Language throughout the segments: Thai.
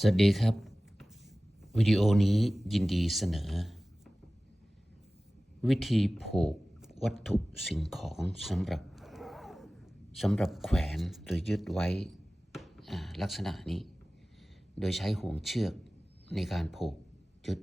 สวัสดีครับ วิดีโอนี้ยินดีเสนอ วิธีผูกวัตถุสิ่งของสำหรับสำหรับแขวนหรือยึดไว้ลักษณะนี้ โดยใช้ห่วงเชือกในการผูกยึด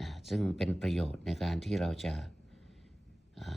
นะซึ่งเป็นประโยชน์ในการที่เราจะา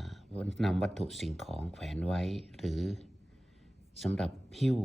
นำวัตถุสิ่งของแขวนไว้หรือสำหรับหิ้ว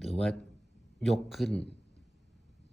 หรือว่า ยกขึ้น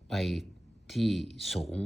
ไปที่สูง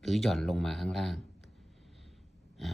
หรือหย่อนลงมาข้างล่าง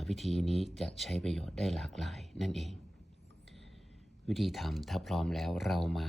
วิธีนี้จะใช้ประโยชน์ได้หลากหลายนั่นเอง วิธีทำถ้าพร้อมแล้วเรามา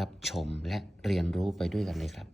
รับชมและเรียนรู้ไปด้วยกันเลยครับ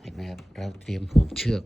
เห็นไหมครับเราเตรียมห่วงเชือก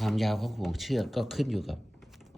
ความยาวของห่วงเชือกก็ขึ้นอยู่กับ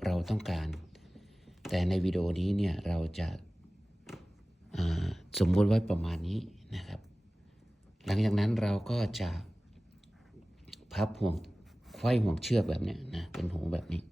เราต้องการ แต่ในวิดีโอนี้เนี่ยเราจะาสมมติไว้ประมาณนี้นะครับ หลังจากนั้นเราก็จะพับห่วงไขว้ห่วงเชือกแบบนี้นะเป็นห่วงแบบนี้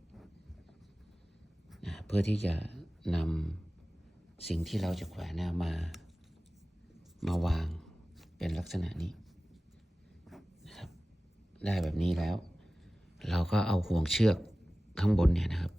นะเพื่อที่จะนำสิ่งที่เราจะแขวนมา มาวางเป็นลักษณะนี้นะครับ ได้แบบนี้แล้ว เราก็เอาห่วงเชือกข้างบนเนี่ยนะครับ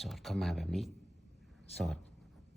สอดเข้ามาแบบนี้ สอด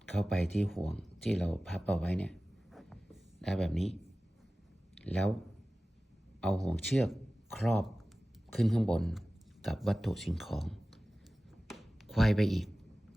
เข้าไปที่ห่วงที่เราพับเอาไว้เนี่ย ได้แบบนี้ แล้วเอาห่วงเชือกครอบขึ้นข้างบนกับวัตถุสิ่งของควายไปอีก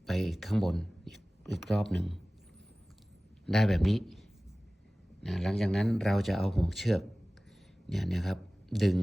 ไปข้างบนอีกอีกรอบหนึ่ง ได้แบบนี้นะหลังจากนั้นเราจะเอาห่วงเชือกเนี่ยนะครับดึง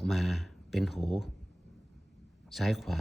ออกมาเป็นหูซ้ายขวา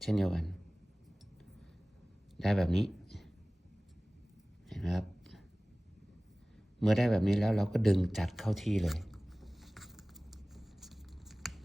เช่นเดียวกัน ได้แบบนี้ เห็นไหมครับ เมื่อได้แบบนี้แล้วเราก็ดึงจัดเข้าที่เลย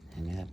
เห็นไหมครับ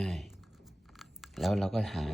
ง่ายๆ แล้วเราก็หา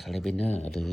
คาลิเบเนอร์หรือ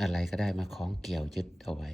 อะไรก็ได้มาคล้องเกี่ยวยึดเอาไว้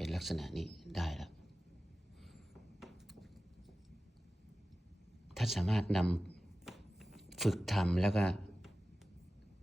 เป็น ลักษณะนี้ได้แล้วถ้าสามารถนำฝึกทำแล้วก็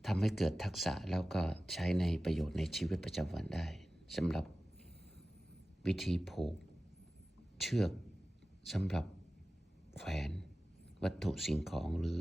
ทำให้เกิดทักษะแล้วก็ใช้ในประโยชน์ในชีวิตประจำวันได้สำหรับวิธีผูกเชือกสำหรับแขวนวัตถุสิ่งของหรือ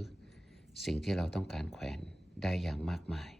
สิ่งที่เราต้องการแขวนได้อย่างมากมาย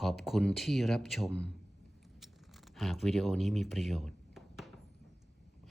ขอบคุณที่รับชม หากวิดีโอนี้มีประโยชน์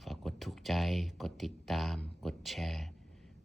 ฝากกดถูกใจ กดติดตาม กดแชร์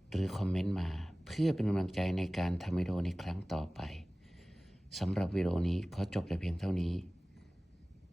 หรือคอมเมนต์มา เพื่อเป็นกำลังใจในการทำวิดีโอในครั้งต่อไปสำหรับวิดีโอนี้ขอจบแต่เพียงเท่านี้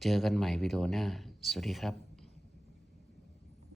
เจอกันใหม่วิดีโอหน้า สวัสดีครับ